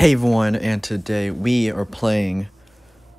Hey everyone, and today we are playing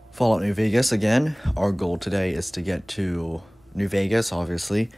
Fallout New Vegas again. Our goal today is to get to New Vegas, obviously.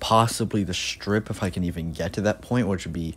Possibly the strip if I can even get to that point, which would be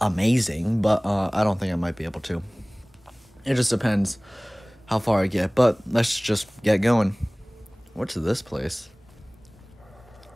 amazing, but uh, I don't think I might be able to. It just depends how far I get, but let's just get going. What's this place?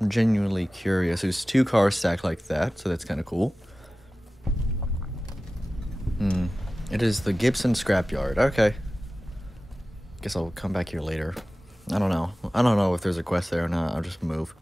I'm genuinely curious. There's two cars stacked like that, so that's kind of cool. Hmm. It is the Gibson Scrapyard. Okay. Guess I'll come back here later. I don't know. I don't know if there's a quest there or not. I'll just move.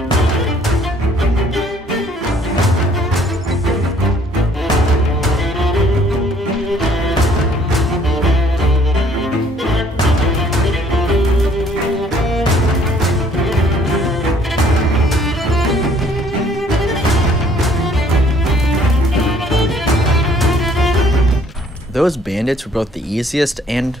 Bandits were both the easiest and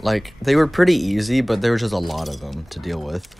like they were pretty easy, but there was just a lot of them to deal with.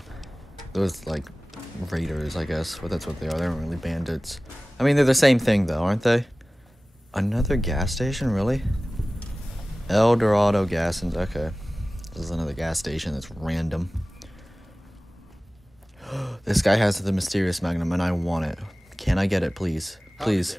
Those like raiders, I guess, but that's what they are. They aren't really bandits. I mean, they're the same thing though, aren't they? Another gas station, really? El Dorado gas and okay. This is another gas station that's random. this guy has the mysterious magnum and I want it. Can I get it, please? Please.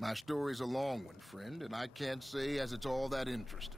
My story's a long one, friend, and I can't say as it's all that interesting.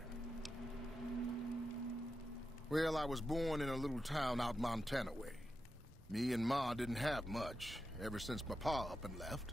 Well, I was born in a little town out Montana way. Me and Ma didn't have much, ever since my pa up and left.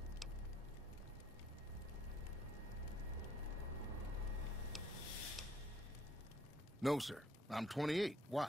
No, sir. I'm 28. Why?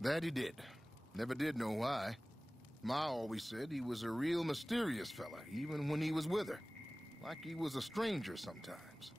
That he did. Never did know why. Ma always said he was a real mysterious fella, even when he was with her. Like he was a stranger sometimes.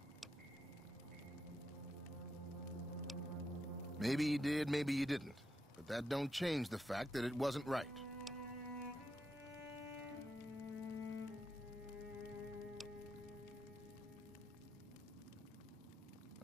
Maybe he did, maybe he didn't. But that don't change the fact that it wasn't right.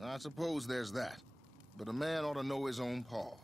I suppose there's that. But a man ought to know his own paw.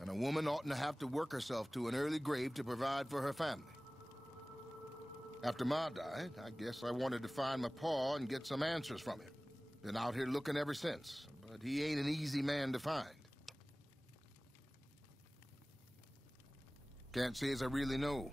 And a woman oughtn't to have to work herself to an early grave to provide for her family. After Ma died, I guess I wanted to find my paw and get some answers from him. Been out here looking ever since, but he ain't an easy man to find. Can't say as I really know.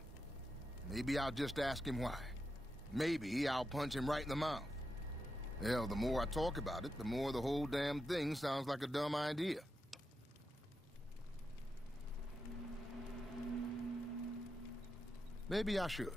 Maybe I'll just ask him why. Maybe I'll punch him right in the mouth. Hell, the more I talk about it, the more the whole damn thing sounds like a dumb idea. Maybe I should.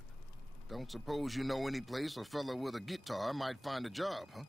Don't suppose you know any place a fella with a guitar might find a job, huh?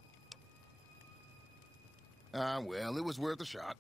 Ah, well, it was worth a shot.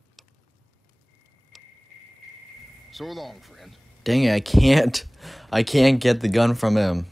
So long, friend. Dang it, I can't. I can't get the gun from him.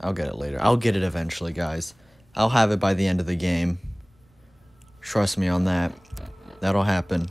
I'll get it later. I'll get it eventually, guys. I'll have it by the end of the game. Trust me on that. That'll happen.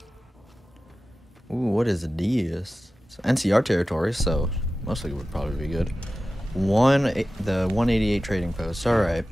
Ooh, what is this? It's NCR territory, so Mostly would probably be good. One, eh, the 188 trading post. All right.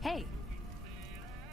Hey.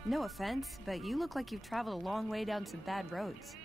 No offense, but you look like you've traveled a long way down some bad roads.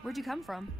Where'd you come from?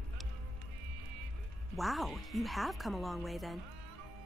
Wow, you have come a long way then.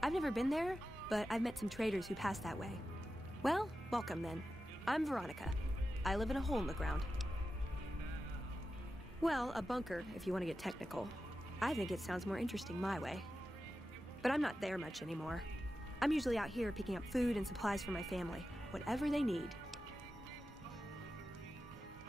I've never been there, but I've met some traders who pass that way. Well, welcome then. I'm Veronica. I live in a hole in the ground. Well, a bunker, if you want to get technical. I think it sounds more interesting my way. But I'm not there much anymore. I'm usually out here picking up food and supplies for my family, whatever they need.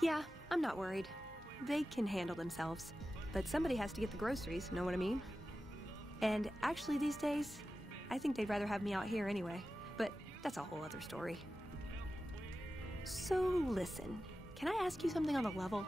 Yeah, I'm not worried. They can handle themselves. But somebody has to get the groceries, know what I mean? And actually these days, I think they'd rather have me out here anyway. But that's a whole other story. So listen, can I ask you something on the level?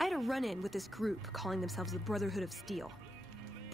I had a run-in with this group calling themselves the Brotherhood of Steel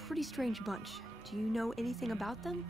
pretty strange bunch. Do you know anything about them?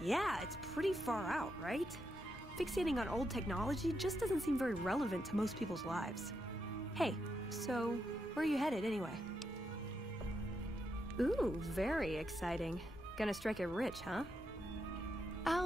Yeah, it's pretty far out, right? Fixating on old technology just doesn't seem very relevant to most people's lives. Hey, so where are you headed anyway? Ooh, very exciting. Gonna strike it rich, huh?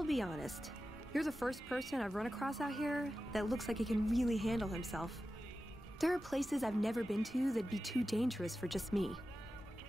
I'll be honest. You're the first person I've run across out here that looks like he can really handle himself. There are places I've never been to that'd be too dangerous for just me.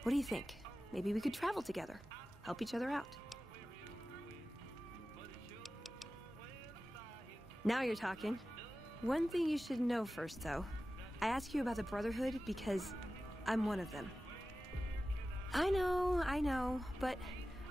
What do you think? Maybe we could travel together, help each other out. Now you're talking. One thing you should know first, though. I ask you about the Brotherhood because I'm one of them. I know, I know, but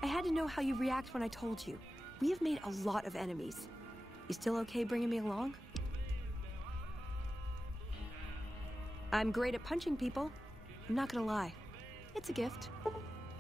I had to know how you react when I told you. We have made a lot of enemies. You still okay bringing me along? I'm great at punching people. I'm not gonna lie. It's a gift.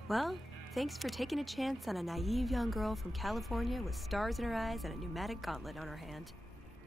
Well, thanks for taking a chance on a naive young girl from California with stars in her eyes and a pneumatic gauntlet on her hand.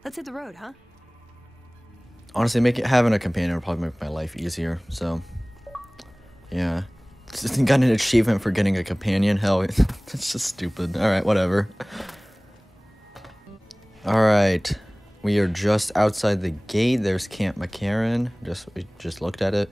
Let's hit the road, huh? Honestly, make it having a companion would probably make my life easier. So, yeah, got an achievement for getting a companion. Hell, it's just stupid. All right, whatever. All right, we are just outside the gate. There's Camp McCarran. Just we just looked at it.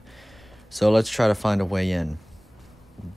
So let's try to find a way in.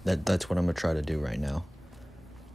That that's what I'm gonna try to do right now.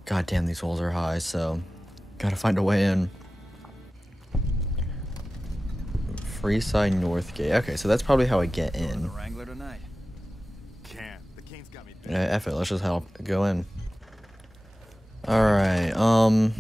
God damn, these walls are high. So, gotta find a way in. Freeside North Gate. Okay, so that's probably how I get in. Yeah, F it, let's just help go in. Alright, um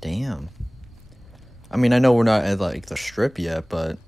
Damn. I mean I know we're not at like the strip yet, but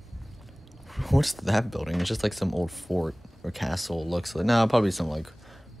what's that building? It's just like some old fort or castle looks like no, probably some like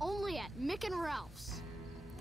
Only at Mick and Ralph's.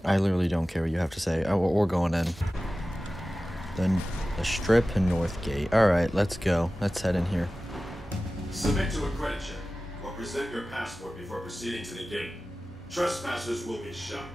I literally don't care what you have to say. Oh, we're going in. Then the strip and Northgate. Alright, let's go. Let's head in here. Submit to a credit check or present your passport before proceeding to the gate. Trespassers will be shot.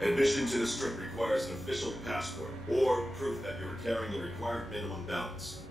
Admission to the strip requires an official passport or proof that you are carrying the required minimum balance.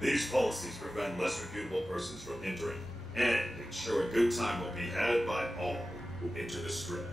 These policies prevent less reputable persons from entering and ensure a good time will be had by all who enter the strip.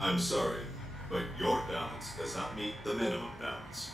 I'm sorry, but your balance does not meet the minimum balance.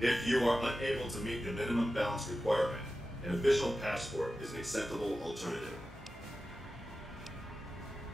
If you are unable to meet the minimum balance requirement, an official passport is an acceptable alternative.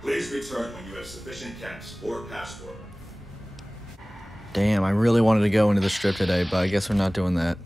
Please return when you have sufficient cash or passport. Damn, I really wanted to go into the strip today, but I guess we're not doing that.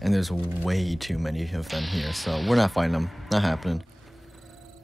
And there's way too many of them here, so we're not finding them. Not happening.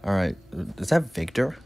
Alright, is that Victor?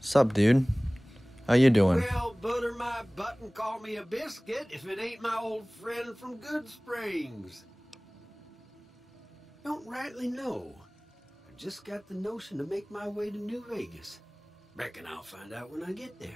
Sup, dude? How you doing? Well, butter my butt and call me a biscuit if it ain't my old friend from Goodsprings. Don't rightly know. I just got the notion to make my way to New Vegas. Reckon I'll find out when I get there.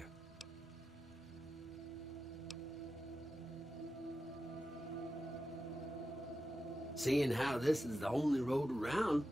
Seeing how this is the only road around,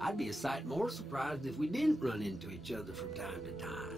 I'd be a sight more surprised if we didn't run into each other from time to time.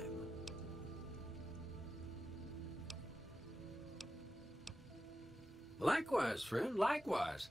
Likewise, friend, likewise.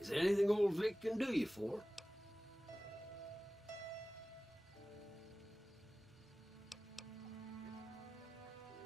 Is there anything old Vic can do you for?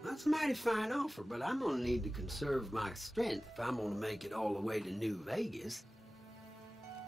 That's a mighty fine offer, but I'm gonna need to conserve my strength if I'm gonna make it all the way to New Vegas.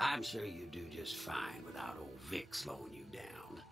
I'm sure you do just fine without old Vic slowing you down.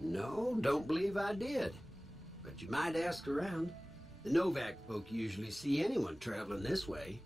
No, don't believe I did. But you might ask around. The Novak folk usually see anyone traveling this way.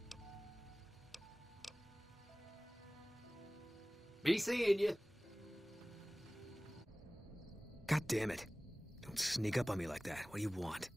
Be seeing you. God damn it. Don't sneak up on me like that. What do you want?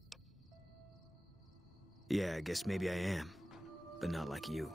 Yeah, I guess maybe I am. But not like you.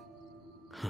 Huh.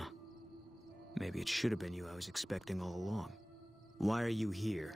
Maybe it should have been you I was expecting all along. Why are you here?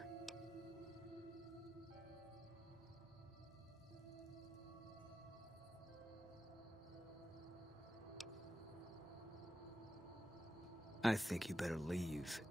I think you better leave.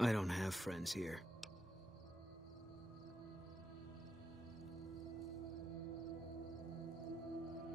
I don't have friends here.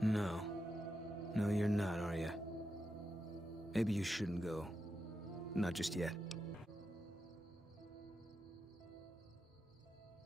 No. No, you're not, are you? Maybe you shouldn't go. Not just yet.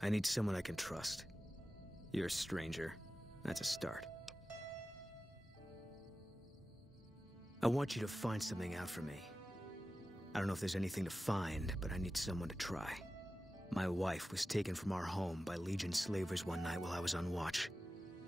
I need someone I can trust. You're a stranger. That's a start. I want you to find something out for me. I don't know if there's anything to find, but I need someone to try. My wife was taken from our home by Legion slavers one night while I was on watch.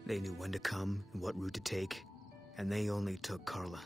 They knew when to come and what route to take, and they only took Carla.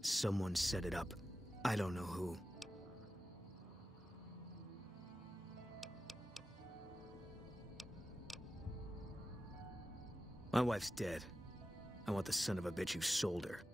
Someone set it up. I don't know who. My wife's dead. I want the son of a bitch who sold her.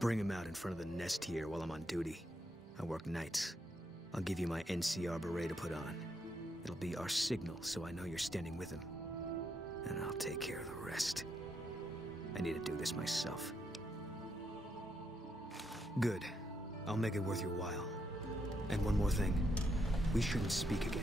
Bring him out in front of the nest here while I'm on duty. I work nights. I'll give you my NCR beret to put on. It'll be our signal so I know you're standing with him. And I'll take care of the rest. I need to do this myself. Good. I'll make it worth your while. And one more thing. We shouldn't speak again.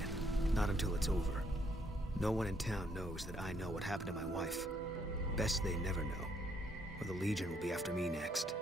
Not until it's over. No one in town knows that I know what happened to my wife. Best they never know. Or the Legion will be after me next.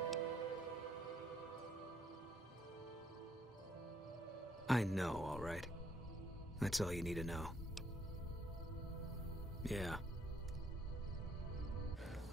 I know, all right. That's all you need to know. Yeah.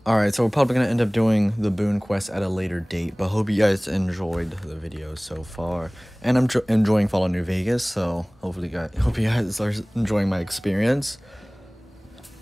Alright, so we're probably going to end up doing the Boone quest at a later date, but hope you guys enjoyed the video so far. And I'm enjoying Fallout New Vegas, so hopefully guys, hope you guys are enjoying my experience.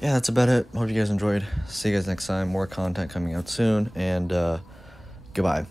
Yeah, that's about it. Hope you guys enjoyed. See you guys next time. More content coming out soon, and uh, goodbye.